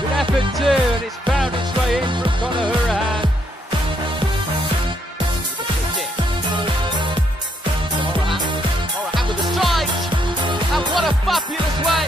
Good effort too, and it's found its way in from Conor Hourihane. what a fabulous way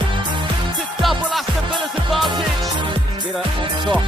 to double Aston Villa's advantage. Villa on top.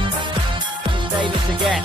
Davis again.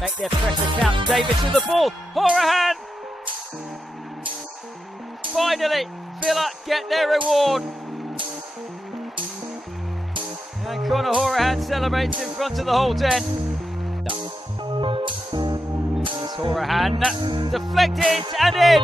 Make their pressure count. Davis with the ball. Hourihane. Finally, Villa get their reward. Conor Hourihane celebrates in front of the Holte End. It's Hourihane deflected and in.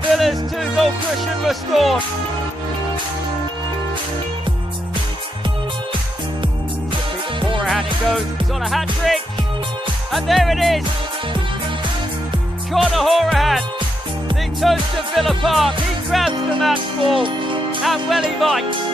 Villa's two goal cushion restored. Hourihane it goes. He's on a hat trick. And there it is. Conor Hourihane, the toast of Villa Park. He grabs the match ball. And well he might.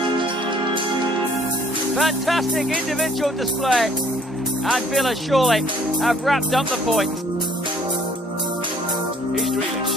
Fantastic individual display. And Villa surely have wrapped up the point. Here's Grealish.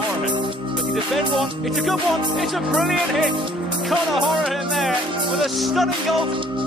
Hourihane looking to defend one. It's a good one. It's a brilliant hit. Conor Hourihane there with a stunning goal